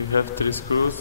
You have three screws.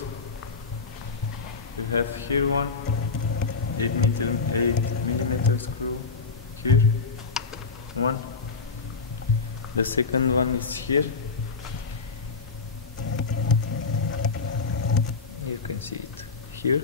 You have here one 8 meter 8 millimeter screw. Here one. The second one is here. You can see it here.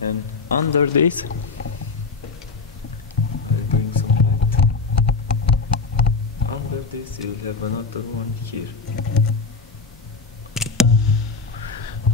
And under this. Under this you'll have another one here.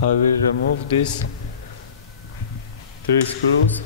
I will remove these three screws.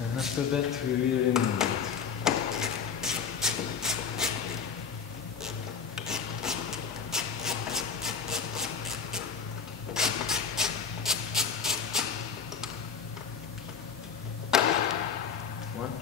And after that we will remove it. One.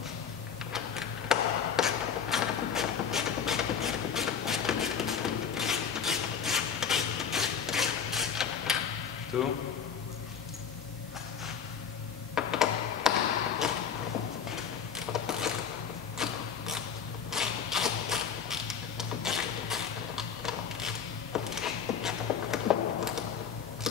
Two.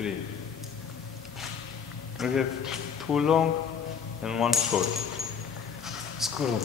Three. We have two long and one short. Screw.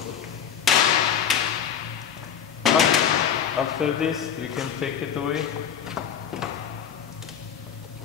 After this, you can take it away.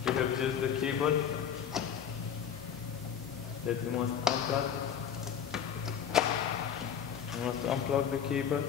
You have just the cable that you must unplug. You must unplug the cable.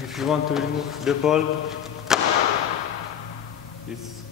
If you want to remove the bulb, it's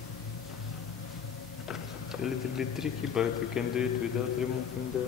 a little bit tricky, but you can do it without removing the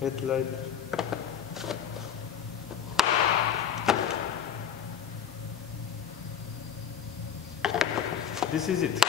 headlight. This is it.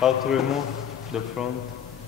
How to remove the front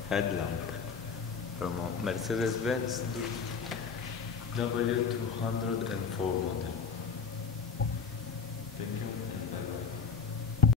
headlamp from a Mercedes-Benz W204 model. Thank you.